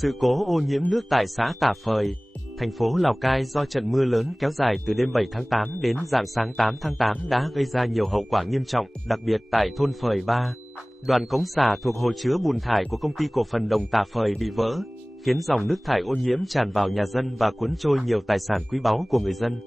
Sự cố ô nhiễm nước tại xã Tả Phời, thành phố Lào Cai do trận mưa lớn kéo dài từ đêm 7 tháng 8 đến dạng sáng 8 tháng 8 đã gây ra nhiều hậu quả nghiêm trọng, đặc biệt tại thôn Phời 3. Đoàn cống xả thuộc hồ chứa bùn thải của công ty cổ phần Đồng Tả Phời bị vỡ, khiến dòng nước thải ô nhiễm tràn vào nhà dân và cuốn trôi nhiều tài sản quý báu của người dân.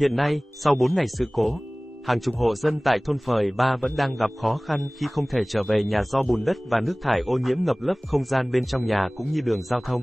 Hiện nay, sau 4 ngày sự cố, hàng chục hộ dân tại thôn Phời Ba vẫn đang gặp khó khăn khi không thể trở về nhà do bùn đất và nước thải ô nhiễm ngập lấp không gian bên trong nhà cũng như đường giao thông.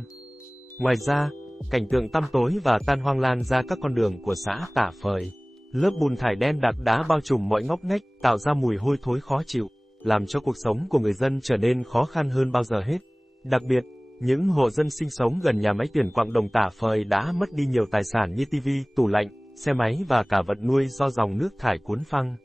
Ngoài ra, cảnh tượng tăm tối và tan hoang lan ra các con đường của xã Tả Phời. Lớp bùn thải đen đặc đã bao trùm mọi ngóc ngách, tạo ra mùi hôi thối khó chịu, làm cho cuộc sống của người dân trở nên khó khăn hơn bao giờ hết. Đặc biệt, những hộ dân sinh sống gần nhà máy tuyển quạng đồng Tả Phời đã mất đi nhiều tài sản như tivi, tủ lạnh, xe máy và cả vật nuôi do dòng nước thải cuốn phăng.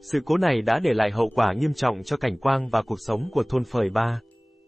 Sự cố này đã để lại hậu quả nghiêm trọng cho cảnh quang và cuộc sống của thôn Phời Ba.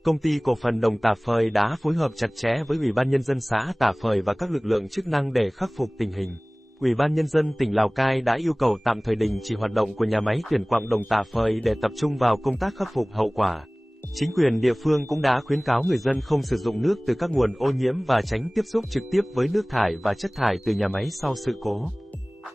Công ty cổ phần Đồng Tà Phời đã phối hợp chặt chẽ với Ủy ban Nhân dân xã Tà Phời và các lực lượng chức năng để khắc phục tình hình. Ủy ban Nhân dân tỉnh Lào Cai đã yêu cầu tạm thời đình chỉ hoạt động của nhà máy tuyển quạng Đồng Tà Phời để tập trung vào công tác khắc phục hậu quả. Chính quyền địa phương cũng đã khuyến cáo người dân không sử dụng nước từ các nguồn ô nhiễm và tránh tiếp xúc trực tiếp với nước thải và chất thải từ nhà máy sau sự cố.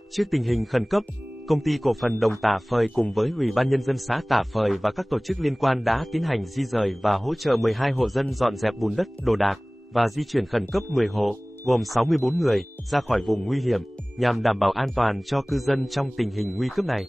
Trước tình hình khẩn cấp, công ty cổ phần Đồng Tả Phời cùng với Ủy ban Nhân dân xã Tả Phời và các tổ chức liên quan đã tiến hành di rời và hỗ trợ 12 hộ dân dọn dẹp bùn đất, đồ đạc, và di chuyển khẩn cấp 10 hộ, gồm 64 người, ra khỏi vùng nguy hiểm, nhằm đảm bảo an toàn cho cư dân trong tình hình nguy cấp này.